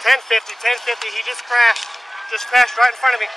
1050, 1050. He just crashed. Just crashed right in front of me.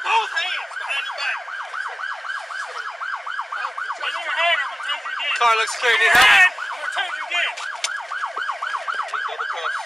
Both hands behind your back. Put your hand, I'm gonna take you again. Car looks clear. Need Your help? hand, I'm gonna take you again. Take double cuffs.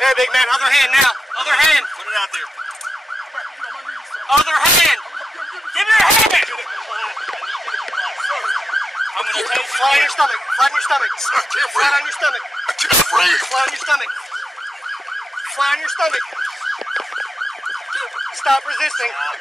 Hey, big man. Other hand now. Other hand. Put it out there. Other hand. Give me your hand. I'm gonna take you Flat on your stomach. Flat on your stomach. Flat on your stomach. I can't breathe. Flat on your stomach. Flat on your stomach. Stop resisting. I.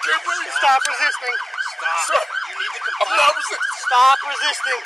Stop resisting. Stop. Sir, You need to comply. Stop resisting.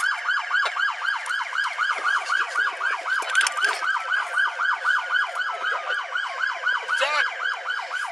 I'm dying.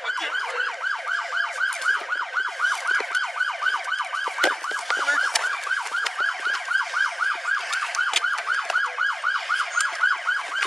I can't breathe. Please,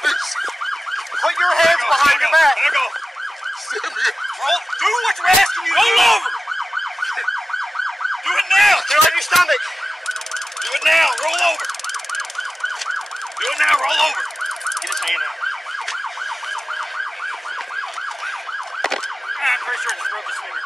Put your hands behind your back. There go. Roll. Do what you're asking you to Roll over. Do it now. They're on your stomach. Do it now. Roll over. Do it now. Roll over. Get his hand out. Ah, I'm pretty sure I just broke his finger.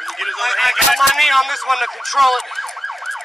Can get his I, other I hand got my knee on this one to control it.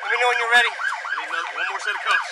Let me know when you're ready. I need another, one more set of cuffs.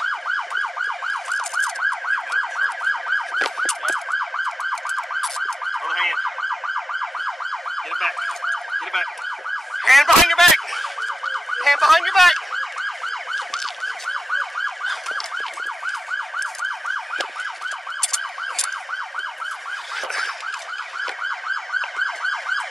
Other hand. Get it back. Get it back. Hand behind your back. Hand behind your back.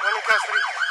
One in custody.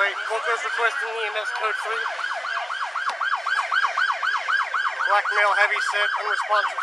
Wait. Locals requesting EMS code 3. Black male, heavy set, unresponsive.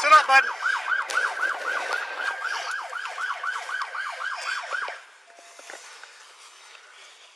Sit up, bud.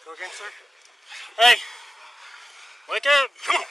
Go again, sir. Hey, wake up. Come on.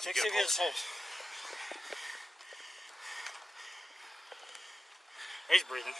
Check see if he has a pulse. He's breathing.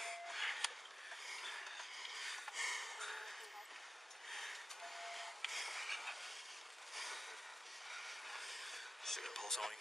Still got pulse on him.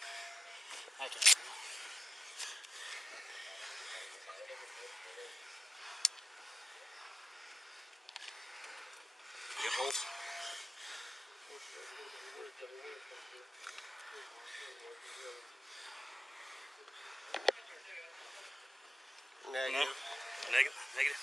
I can't. Get pulse. Negative. Negative. Negative.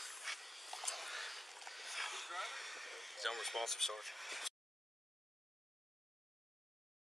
He's unresponsive, Sergeant.